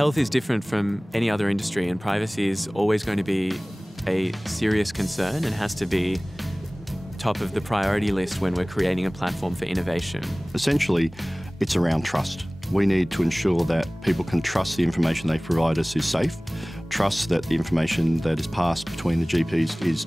Health is different from any other industry, and privacy is always going to be a serious concern and has to be top of the priority list when we're creating a platform for innovation. Essentially, it's around trust. We need to ensure that people can trust the information they provide us is safe, trust that the information that is passed between the GPs is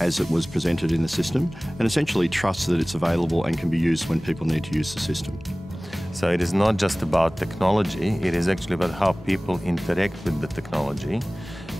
as it was presented in the system, and essentially trust that it's available and can be used when people need to use the system. So it is not just about technology, it is actually about how people interact with the technology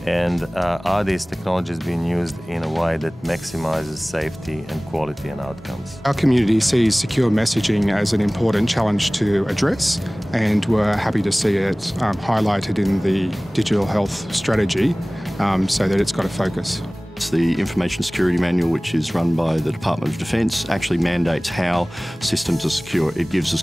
and uh, are these technologies being used in a way that maximizes safety and quality and outcomes? Our community sees secure messaging as an important challenge to address, and we're happy to see it um, highlighted in the digital health strategy um, so that it's got a focus. The Information Security Manual, which is run by the Department of Defence, actually mandates how systems are secure. It gives us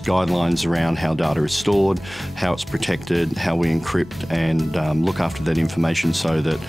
guidelines around how data is stored, how it's protected, how we encrypt and um, look after that information so that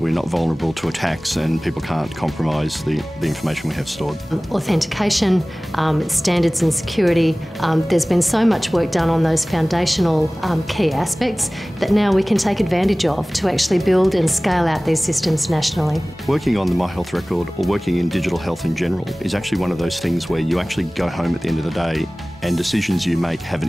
we're not vulnerable to attacks and people can't compromise the, the information we have stored. Authentication, um, standards and security, um, there's been so much work done on those foundational um, key aspects that now we can take advantage of to actually build and scale out these systems nationally. Working on the My Health Record or working in digital health in general is actually one of those things where you actually go home at the end of the day and decisions you make have an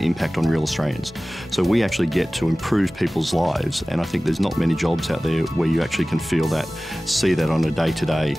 impact on real Australians. So we actually get to improve people's lives, and I think there's not many jobs out there where you actually can feel that, see that on a day to day